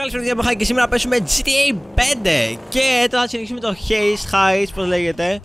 Καλησπέρα παιδιά, και σήμερα πέσουμε GTA 5 και τώρα θα συνεχίσουμε το Haze, Heist, πώς λέγεται.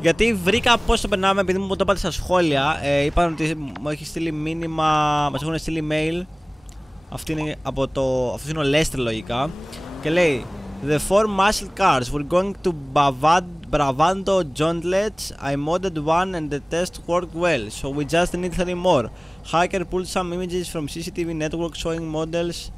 Γιατί βρήκα πώς το περνάμε επειδή μου το είπατε στα σχόλια. Ε, είπαν ότι μου έχει στείλει μήνυμα, μας έχουν στείλει mail αυτή είναι από το, αυτός είναι ο Lester λογικά. Και λέει The four muscle cars, we're going to Bavad, Bravando Gauntlets I modded one and the test worked well, so we just need three more. Hacker pulled some images from CCTV network showing models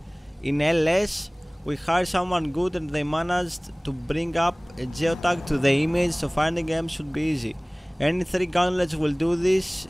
in LS, we hired someone good and they managed to bring up a geotag to the image so finding them should be easy. Any three gauntlets will do this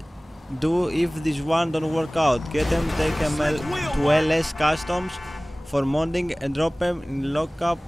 do if this one don't work out. Get them, take them to LS customs for modding and drop them in lookup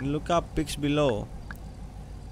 in lookup pics below.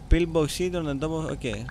Pillbox sheet on the top of okay.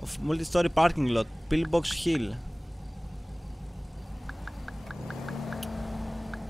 Of multi-story parking lot. Pillbox hill.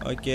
OK.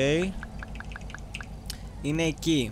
Είναι εκεί.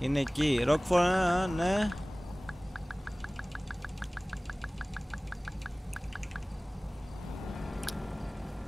Είναι εκεί. Rockford, ναι.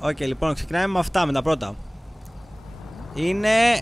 Οκ, λοιπόν, ξεκινάμε με αυτά, με τα πρώτα. Είναι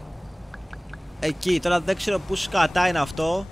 εκεί. Τώρα δεν ξέρω πού σκατά είναι αυτό,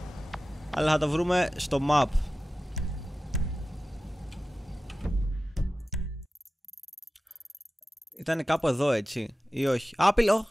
αλλά θα το βρούμε στο map. Ήταν κάπου εδώ έτσι. Ή όχι. Άπιλο!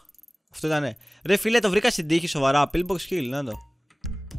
Αυτό ήταν. Ρε φίλε, το βρήκα στην τύχη σοβαρά. Pillbox Hill, να το.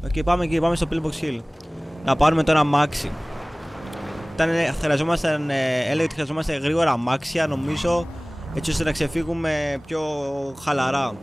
OK, okay, πάμε εκεί, πάμε στο Pillbox Hill. Να πάρουμε τώρα αμάξι. Ήταν, χρειαζόμαστε, ε, έλεγε ότι χρειαζόμαστε γρήγορα αμάξια, νομίζω, έτσι ώστε να ξεφύγουμε πιο χαλαρά.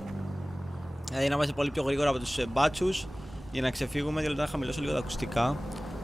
Δηλαδή να είμαστε πολύ πιο γρήγορα από τους ε, μπάτσους για να ξεφύγουμε. Δηλαδή να χαμηλώσω λίγο τα ακουστικά.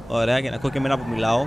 Ωραία, για να ακούω και εμένα που μιλάω.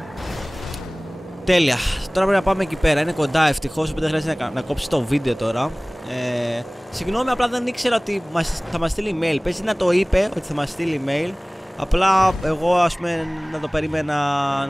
Τέλεια. Τώρα πρέπει να πάμε εκεί πέρα. Είναι κοντά ευτυχώς, οπότε δεν χρειάζεται να, να κόψεις το βίντεο τώρα. Ε, συγγνώμη, απλά δεν ήξερα ότι μας, θα μας στείλει email. Παίζει να το είπε ότι θα μας στείλει email. Απλά εγώ ας πούμε να το περίμενα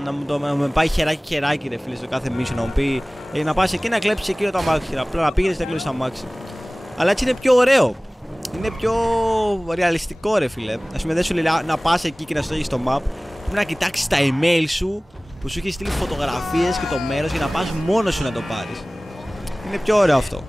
να μου το, με πάει χεράκι χεράκι ρε φίλε στο κάθε mission να μου πει ε, να πας εκεί να κλέψεις εκείνο το αμάξι. Απλά να πήγαινες να κλέψεις αμάξι. Αλλά έτσι είναι πιο ωραίο. Είναι πιο ρεαλιστικό ρε φίλε. Α πούμε δεν σου λέει να πας εκεί και να στο στο map. Πρέπει να κοιτάξεις τα email σου που σου έχει στείλει φωτογραφίες και το μέρος για να πας μόνος σου να το πάρεις. Είναι πιο ωραίο αυτό.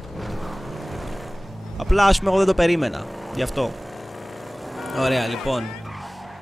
Απλά ας πούμε εγώ δεν το περίμενα. Γι' αυτό. Ωραία λοιπόν.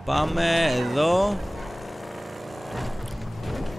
Πάμε εδώ.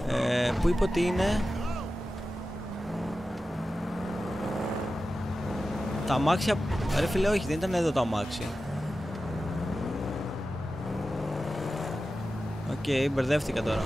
Ε, πού είπε ότι είναι; Τα αμάξια. Ρε φίλε, όχι, δεν ήταν εδώ το αμάξι. OK, okay, μπερδεύτηκα τώρα.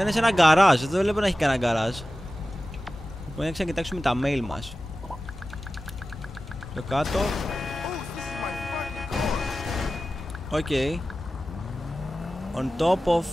Ήταν σε ένα γκαράζ, δεν βλέπω να έχει κανένα γκαράζ. Λοιπόν, να ξανακοιτάξουμε τα mail μας. Πιο κάτω. OK. Okay. On top of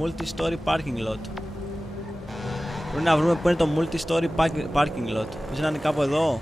multi-story parking lot. Πρέπει να βρούμε που είναι το multi-story parking lot. Πώς να είναι κάπου εδώ.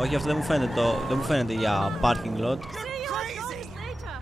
Όχι, αυτό δεν μου φαίνεται, το, δεν μου φαίνεται για parking lot.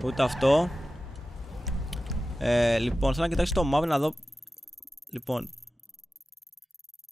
Ούτε αυτό. Ε, λοιπόν, θέλω να κοιτάξω το map να δω. Λοιπόν.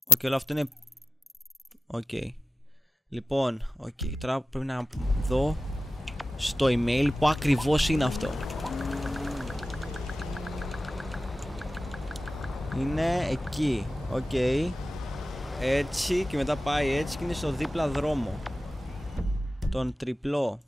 OK, okay, όλο αυτό είναι. OK. Okay. Λοιπόν, OK. Okay. Τώρα πρέπει να δω στο email που ακριβώς είναι αυτό. Είναι εκεί. OK. Okay. Έτσι και μετά πάει έτσι και είναι στο δίπλα δρόμο. Τον τριπλό.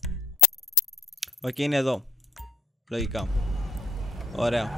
OK, okay, είναι εδώ. Λογικά. Ωραία.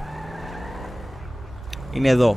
Είναι εδώ.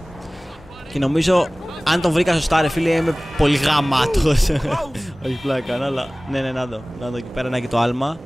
Και νομίζω αν τον βρήκα σωστά ρε φίλε είμαι πολύ γαμάτος. Όχι πλάκα αλλά ναι ναι να δω Να δω εκεί πέρα να έχει το άλμα.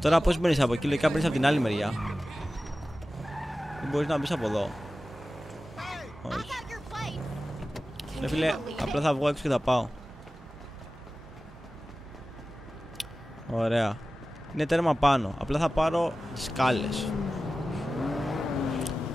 Τώρα πώς μπαίνεις από εκεί λογικά μπαίνεις από την άλλη μεριά. Ή μπορείς να μπεις από εδώ. Όχι. Ρε φίλε απλά θα βγω έξω και θα πάω. Ωραία. Είναι τέρμα πάνω. Απλά θα πάρω σκάλες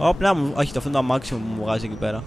Όπ, μου, όχι, το αυτό είναι το αμάξι μου μου βγάζει εκεί πέρα.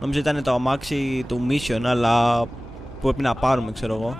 Νομίζω ήταν το αμάξι του Mission, αλλά που πρέπει να πάρουμε, ξέρω εγώ.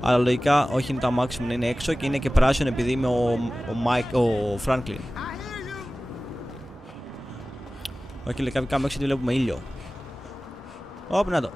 Αλλά λογικά όχι είναι το αμάξι μου, είναι έξω και είναι και πράσινο επειδή είμαι ο, ο, Mike, ο Franklin. Όχι, λέει κάποια αμάξι ότι βλέπουμε ήλιο. Όπ, να το.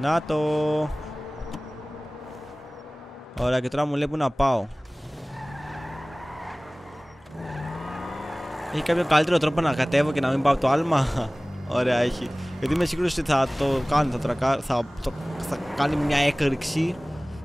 Να το. Ωραία, και τώρα μου λέει που να πάω. Έχει κάποιο καλύτερο τρόπο να κατέβω και να μην πάω το άλμα; Ωραία, έχει. Γιατί είμαι σίγουρος ότι θα το κάνει, θα, τρακα... θα, το... θα κάνει μια έκρηξη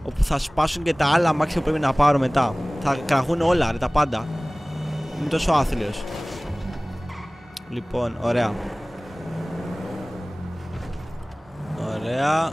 όπου θα σπάσουν και τα άλλα αμάξια που πρέπει να πάρω μετά. Θα κραγούν όλα, ρε, τα πάντα. Είμαι τόσο άθλιος. Λοιπόν, ωραία. Ωραία.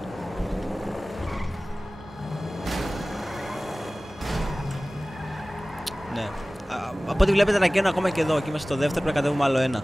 Α, από ό,τι βλέπετε να καίνω ακόμα και εδώ και είμαστε στο δεύτερο πρέπει να κατέβουμε άλλο ένα.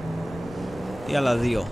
Ή άλλα δύο.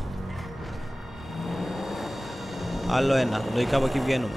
Άλλο ένα. Λογικά από εκεί βγαίνουμε.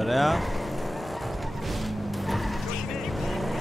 Ωραία.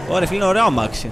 Ωραία φίλε, είναι ωραίο αμάξι.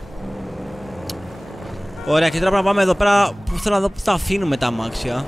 Ωραία, και τώρα πρέπει να πάμε εδώ πέρα που θέλω να δω που θα αφήνουμε τα αμάξια.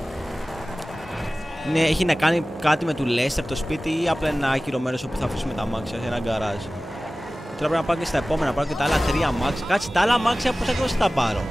Ναι, έχει να κάνει κάτι με του Λέστερ το σπίτι ή απλά ένα άκυρο μέρος όπου θα αφήσουμε τα αμάξια σε ένα γκαράζ. Τώρα πρέπει να πάω και στα επόμενα, πάω και τα άλλα τρία αμάξια. Κάτσε τα άλλα αμάξια πώς ακριβώς θα τα πάρω.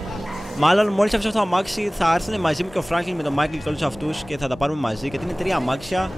Μάλλον μόλις αφήσω αυτό το αμάξι θα έρθουν μαζί μου και ο Φράγκλιν με τον Μάικλ και όλους αυτούς και θα τα πάρουμε μαζί. Γιατί είναι τρία αμάξια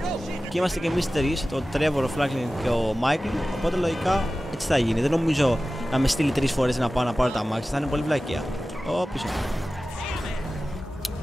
και είμαστε και εμείς τρεις, το Τρέβορ, ο Φράγκλιν και ο Μάικλ. Οπότε λογικά έτσι θα γίνει. Δεν νομίζω να με στείλει τρεις φορές να πάω να πάρω τα αμάξια. Θα είναι πολύ βλακεία. Ω, πίσω.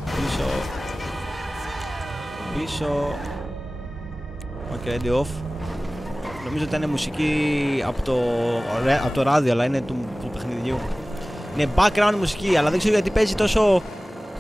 Πίσω. Πίσω. Ok, ready off. Νομίζω ότι ήταν μουσική από το, από το ράδιο, αλλά είναι του, του παιχνιδιού. Είναι background μουσική, αλλά δεν ξέρω γιατί παίζει τόσο,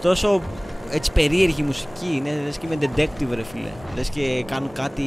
τόσο έτσι περίεργη μουσική. Είναι λες και είμαι detective ρε φίλε. Λες και κάνω κάτι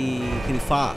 κρυφά.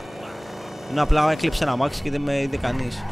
Είναι απλά έκλεψα ένα αμάξι και δεν με είδε κανείς.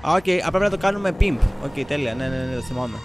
Α, OK, okay, πρέπει να το κάνουμε pimp. OK, okay, τέλεια, ναι, ναι, ναι, το θυμάμαι.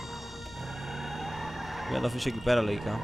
Για να το αφήσω εκεί πέρα λογικά.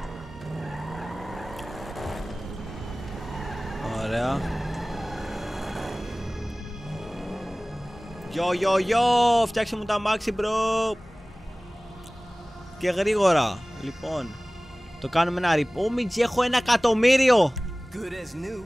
Ωραία. Yo, yo, yo! Φτιάξε μου τ' αμάξι, bro! Και γρήγορα. Λοιπόν, το κάνουμε ένα ρηπ. Ω, Μιτζι, έχω ένα εκατομμύριο! Good as new.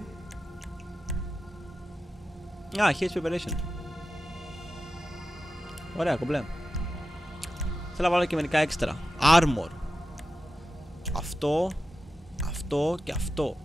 Α, hits preparation. Ωραία, κομπλέ. Θέλω να βάλω και μερικά έξτρα. Armor. Αυτό, αυτό και αυτό.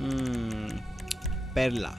Μμμ. Πέρλα.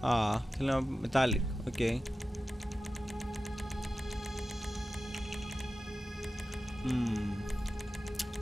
Α, θέλω ένα metallic. OK. Okay.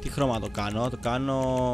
Τι χρώμα το κάνω, το κάνω...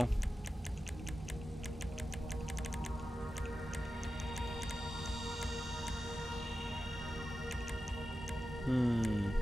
Mm.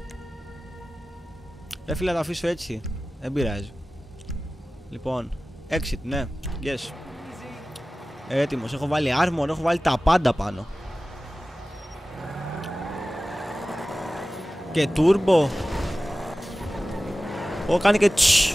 φίλε, θα το αφήσω έτσι. Δεν πειράζει. Λοιπόν, exit, ναι. Yes. Έτοιμος. Έχω βάλει armor, έχω βάλει τα πάντα πάνω. Και turbo. Ω, κάνει και τσ.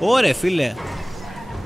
Ωραία, φίλε.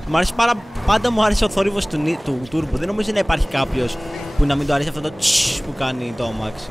Μ' αρέσει πάρα πάντα μου άρεσε ο θόρυβος του, του turbo. Δεν νομίζω να υπάρχει κάποιος που να μην το αρέσει αυτό το τσ που κάνει το αμάξι.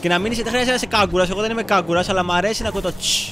Και να μείνει, δεν χρειάζεται να είσαι κάγκουρας. Εγώ δεν είμαι κάγκουρας, αλλά μου αρέσει να ακούω το τσ.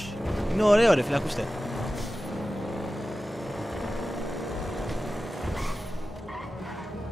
Είναι ωραίο, ρε φίλε, ακούστε.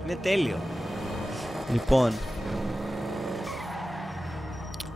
Είναι τέλειο. Λοιπόν.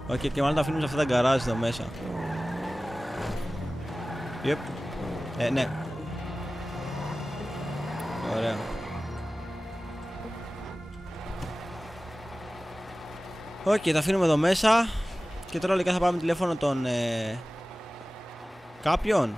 Okay, και μάλλον τα αφήνουμε σε αυτά τα γκαράζ εδώ μέσα. Yep. Ε, ναι. Ωραία. Okay, τα αφήνουμε εδώ μέσα. Και τώρα λογικά θα πάρουμε τηλέφωνο τον... Ε... Κάποιον.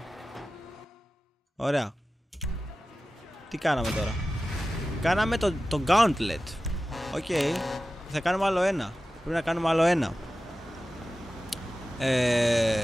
Ωραία. Τι κάναμε τώρα; Κάναμε το, το gauntlet. Okay. Θα κάνουμε άλλο ένα. Πρέπει να κάνουμε άλλο ένα. Ε...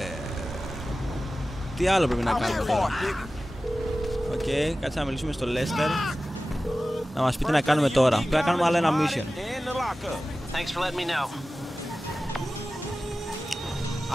Τι άλλο πρέπει να κάνουμε τώρα; Okay. Κάτσε να μιλήσουμε στο Lester. Να μας πείτε να κάνουμε τώρα. Πρέπει να κάνουμε άλλο ένα mission. Thanks for letting me know.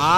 Α,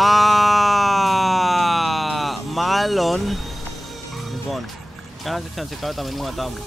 μάλλον. Λοιπόν, κάνα να ξανατσεκάρω τα μηνύματά μου.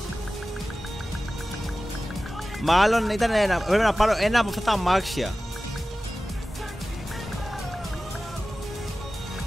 Μάλλον ήταν ένα, πρέπει να πάρω ένα από αυτά τα αμάξια.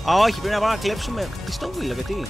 Α, όχι, πρέπει να πάμε να κλέψουμε. Τι στο βίλο, γιατί;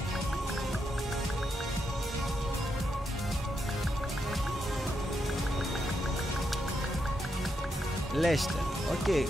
Lester. Okay.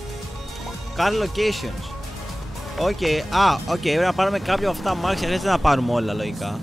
Car locations. Okay. Α, okay. Πρέπει να πάρουμε κάποιο από αυτά τα αμάξια. Δεν να πάρουμε όλα λογικά.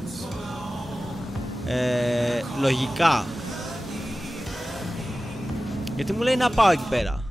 Ε, λογικά. Γιατί μου λέει να πάω εκεί πέρα.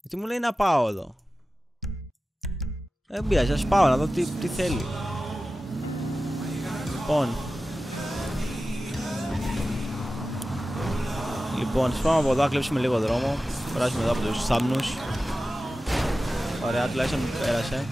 Γιατί μου λέει να πάω εδώ. Δεν πειράζει, ας πάω να δω τι, τι θέλει. Λοιπόν. Λοιπόν, ας πάμε από εδώ, να κλέψουμε λίγο δρόμο. Περάσουμε εδώ από τους θάμνους. Ωραία, τουλάχιστον πέρασε.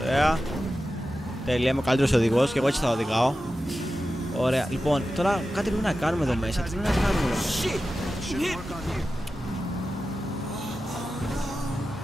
Ωραία. Τέλεια, είμαι ο καλύτερος οδηγός και εγώ έτσι θα οδηγάω. Ωραία, λοιπόν, τώρα κάτι πρέπει να κάνουμε εδώ μέσα. Τι πρέπει να κάνουμε εδώ μέσα.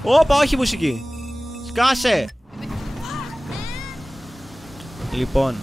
Όπα, όχι μουσική. Σκάσε. Λοιπόν.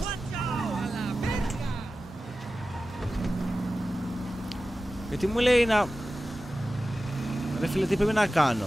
Γιατί μου λέει να... Ρε φίλε, τι πρέπει να κάνω;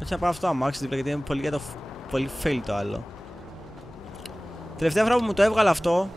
Έτσι να πάω αυτό αμάξι δίπλα γιατί είναι πολύ, για το, πολύ fail το άλλο. Τελευταία φορά που μου το έβγαλε αυτό,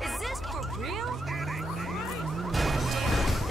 Is this for real?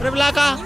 Ρε βλάκα.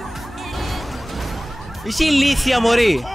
Είσαι ηλίθια μωρή.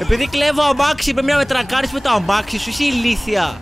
Επειδή κλέβω αμάξι πρέπει να με τρακάρεις με το αμάξι σου Είσαι ηλίθια.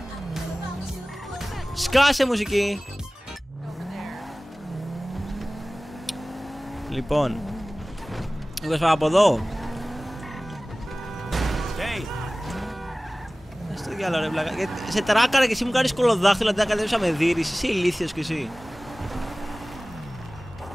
Σκάσε μουσική. Λοιπόν. Εγώ πάω από εδώ διάλογο ρε βλάκα Γιατί Σε τράκαρα και εσύ μου κάνεις κολοδάχτυλο αντί να κατέβεις με δίρεις Είσαι ηλίθιος κι εσύ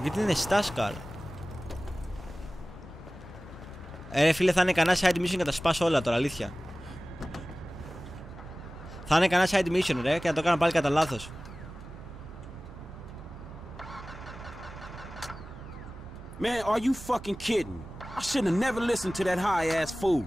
Γιατί είναι στάσκαρ Ε, ρε φίλε, θα είναι κανένα side mission και τα σπάσω όλα τώρα, αλήθεια. Θα είναι κανένα side mission, ρε, και να το κάνω πάλι κατά λάθος. Man, are you fucking kidding? I should have never listened to that high ass fool.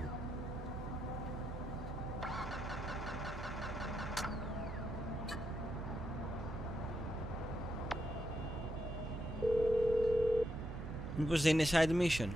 Μήπως δεν είναι side mission.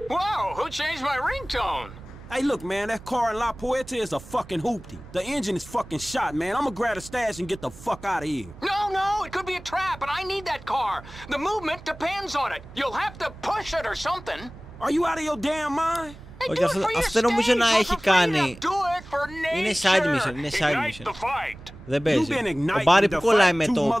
Whoa, who changed my ringtone? Hey, look, man, that car in La Puerta is a fucking hoopty. The engine is fucking shot, man. I'm gonna grab a stash and get the fuck out of here. No, no, it could be a trap, and I need that car. The movement depends on it. You'll have to push it or something. Are you out of your damn mind? Hey, Όχι, do it αυτό- for your αυτό νομίζω να stage, έχει for freedom. κάνει. Do it for Είναι side nature. mission, είναι side Ignite mission. the fight. Δεν You παίζει. been Ο igniting Μπάρι the που κολλάει fight με too το.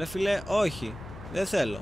Ρε φίλε, όχι. Δεν θέλω.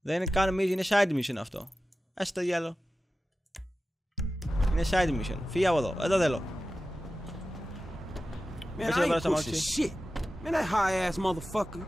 Δεν είναι καν mission, είναι side mission αυτό. Άσε το διάλο. Είναι side mission. Φύγε από εδώ. Δεν το θέλω. Man, Πες I εδώ πέρα ain't στο pushing αμάξι. shit. Man, that high ass motherfucker.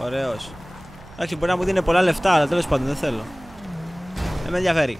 Ωραίος. Εντάξει, μπορεί να μου δίνει πολλά λεφτά, αλλά τέλος πάντων δεν θέλω. Δεν με ενδιαφέρει.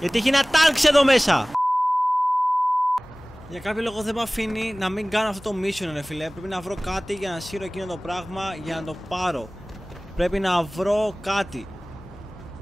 Γιατί έχει ένα τάλξ εδώ μέσα! Για κάποιο λόγο δεν με αφήνει να μην κάνω αυτό το mission, ρε φίλε. Πρέπει να βρω κάτι για να σύρω εκείνο το πράγμα για να το πάρω. Πρέπει να βρω κάτι.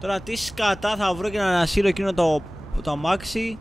Τώρα τι σκατά θα βρω για να ανασύρω εκείνο το, το αμάξι;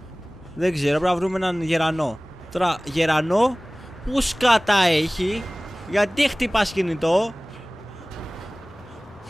Δεν ξέρω, πρέπει να βρούμε έναν γερανό. Τώρα, γερανό, που σκατά έχει, γιατί χτυπάς κινητό,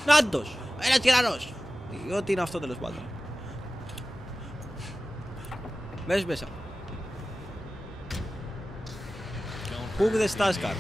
Νάντος! Ένας τυραννός! Ή Ό,τι είναι αυτό τέλος πάντων. Μπες μέσα. Hook the Staskar.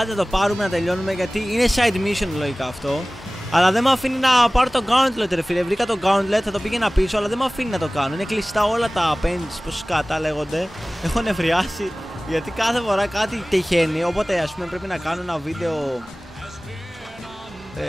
Άντε το πάρουμε να τελειώνουμε γιατί είναι side mission λογικά αυτό. Αλλά δεν με αφήνει να πάρω το gauntlet ρε φίλε. Βρήκα το gauntlet, θα το πήγαινα πίσω, αλλά δεν με αφήνει να το κάνω. Είναι κλειστά όλα τα appendages, πως κατά λέγονται. Έχω νευριάσει γιατί κάθε φορά κάτι τυχαίνει. Οπότε ας πούμε πρέπει να κάνω ένα βίντεο ε,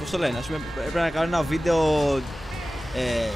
Πώς το λένε, ας πούμε, πρέπει να κάνω ένα βίντεο ε,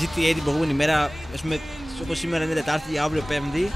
GTA την προηγούμενη μέρα, ας πούμε, όπως σήμερα είναι Τετάρτη, αύριο Πέμπτη.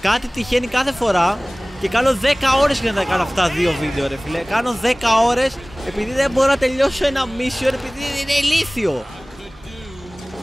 Κάτι τυχαίνει κάθε φορά και κάνω 10 ώρες για να τα κάνω αυτά δύο βίντεο, ρε φίλε. Κάνω 10 ώρες επειδή δεν μπορώ να τελειώσω ένα mission, επειδή είναι ηλίθιο.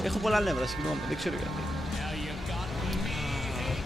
Έχω πολλά νεύρα, συγγνώμη, δεν ξέρω γιατί.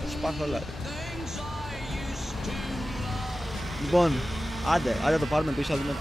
Θα σπάθω όλα. ρε. Λοιπόν, άντε, άντε το πάρουμε πίσω, να δούμε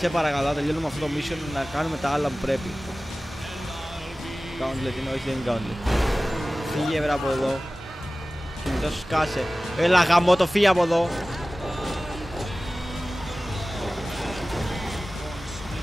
σε παρακαλώ, τελειώνουμε αυτό το mission να κάνουμε τα άλλα που πρέπει. Gauntlet είναι, όχι δεν είναι Gauntlet. Φύγε βρε από εδώ. Κινητός σκάσε. Έλα γαμό το φύγε από εδώ.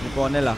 Λοιπόν, έλα.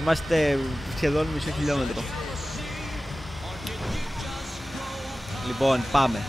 Είμαστε σχεδόν μισό χιλιόμετρο. Λοιπόν, πάμε.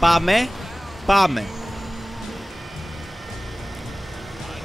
Πάμε. Πάμε.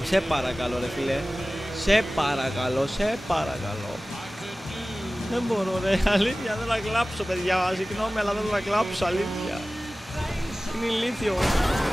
Σε παρακαλώ ρε φίλε Σε παρακαλώ, σε παρακαλώ Δεν μπορώ, ρε. Αλήθεια, θέλω να κλάψω, παιδιά. Συγγνώμη, αλλά δεν θέλω να κλάψω, αλήθεια. Είναι ηλίθιο.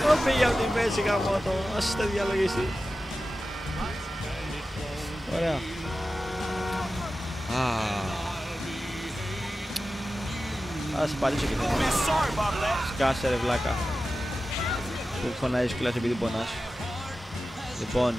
Δεν πήγε από την μέση γάμο το. Ας είστε διαλογήσει. Ωραία. Α. Ας παλίσω και θέλω. Man, sorry about that. Σκάσε ρε βλάκα. Που φωνάζεις κιόλας επειδή πονάς. Λοιπόν.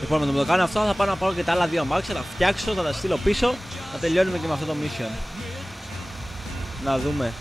Λοιπόν, με το που το κάνω αυτό θα πάω να πάρω και τα άλλα δύο αμάξια, θα τα φτιάξω, θα τα στείλω πίσω, θα τελειώνουμε και με αυτό το mission. Να δούμε.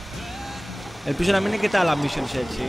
Ελπίζω να μην είναι και τα άλλα missions έτσι.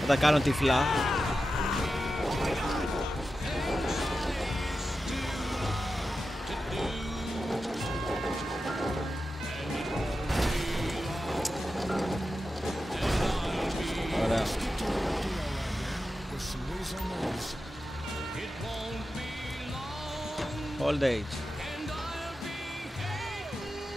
Θα τα κάνω τυφλά. Ωραία. Old age.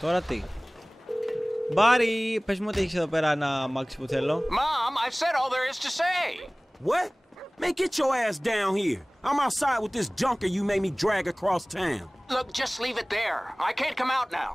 Τώρα τι; Μπάρι, πες μου ότι έχεις εδώ πέρα ένα αμάξι που θέλω. Mom, I've said all there is to say. What? Man, get your ass down here. I'm outside with this junker you made me drag across town. Look, just leave it there. I can't come out now.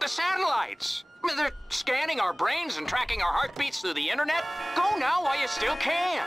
The satellites. I mean, they're scanning our brains and tracking our heartbeats through the internet. Go now while you still can.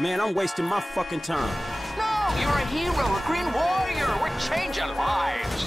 Man, I'm wasting my fucking time. No, you're a hero, a green warrior. We're changing lives.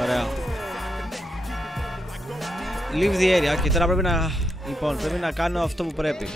Ωραία. Leave the area και τώρα πρέπει να... Λοιπόν, πρέπει να κάνω αυτό που πρέπει.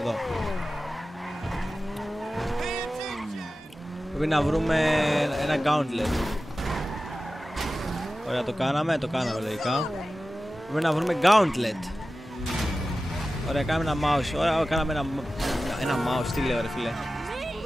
Εδώ. Πρέπει να βρούμε ένα gauntlet. Ωραία, το κάναμε, το κάναμε λογικά. Πρέπει να βρούμε gauntlet. Ωραία, κάναμε ένα mouse. Ωραία, κάναμε ένα, ένα mouse. Τι λέω, ρε φίλε.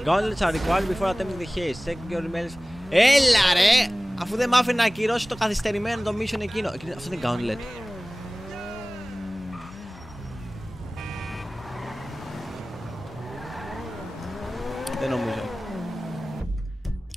Gauntlets are required before attempting the haste. Check your emails. Έλα, ρε! Αφού δεν μ' άφηνε να ακυρώσει το καθυστερημένο το mission εκείνο. Εκείνο- Αυτό είναι gauntlet. Δεν νομίζω.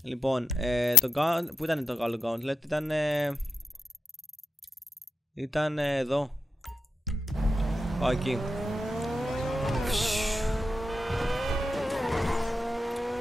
Λοιπόν, ε, το gaunt... Πού ήταν το άλλο gauntlet, ήταν... Ε... Ήταν ε, εδώ. Πάω εκεί.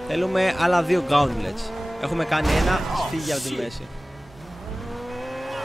Θέλουμε άλλα δύο gauntlets. Έχουμε κάνει ένα, φύγει από τη μέση.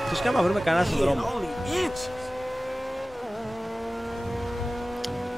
Φυσικά, άμα βρούμε κανένα στον δρόμο. Only inches.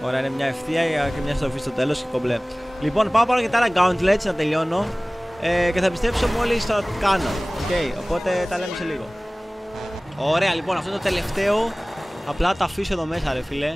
Ωραία, είναι μια ευθεία και μια στροφή στο τέλος και κομπλέ. Λοιπόν, πάω πάρω και τα άλλα gauntlets να τελειώνω. Ε, και θα επιστρέψω μόλις το κάνω. Οκ, οπότε τα λέμε σε λίγο. Ωραία, λοιπόν, αυτό είναι το τελευταίο. Απλά το αφήσω εδώ μέσα, ρε φίλε.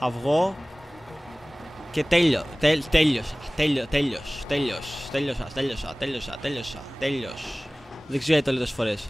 Θα βγω. Και τέλειο. Τέλ, τέλειωσα. Τέλειο, τέλειος. Τέλειος. Τέλειωσα, τέλειωσα, τέλειωσα, τέλειωσα. Τέλειος. Δεν ξέρω γιατί το λέω τόσες φορές.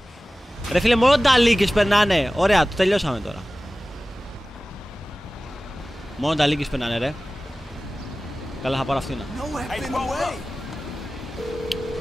Ρε φίλε, μόνο τα λύκες περνάνε. Ωραία, το τελειώσαμε τώρα. Μόνο τα λύκες περνάνε, ρε. Καλά, θα πάρω αυτήν. Hey, pull up.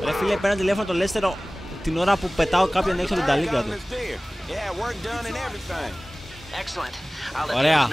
Ρε φίλε, παίρνω τηλέφωνο το Λέστερο την ώρα που πετάω κάποιον έξω από την ταλίκα του. Gunless there. Yeah, work done and everything. Excellent. I'll let Ωραία.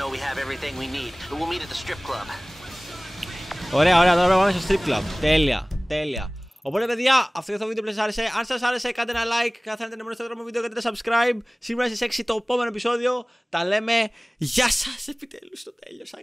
Ωραία, ωραία, τώρα πάμε στο strip club. Τέλεια, τέλεια. Οπότε, παιδιά, αυτό το βίντεο που σας άρεσε. Αν σας άρεσε, κάντε ένα like. Αν θέλετε να μείνετε στο επόμενο βίντεο, κάντε ένα subscribe. Σήμερα στις 6 το επόμενο επεισόδιο. Τα λέμε. Γεια σας, επιτέλους το τέλειωσα.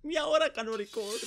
Μια ώρα κάνω record.